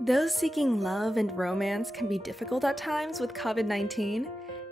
Those seeking love and romance can be difficult at times with COVID 19.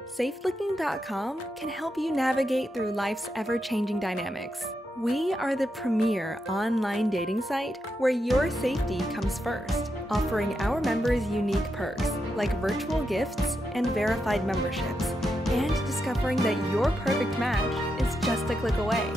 SafeLooking.com can help you navigate through life's ever changing dynamics. We are the premier online dating site where your safety comes first, offering our members unique perks like virtual gifts and verified memberships, and discovering that your perfect match is just a click away.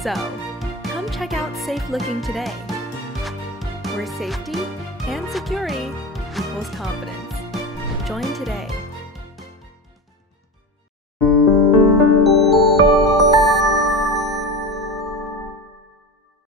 So, come check out Safe Looking today, where safety and security equals confidence. Join today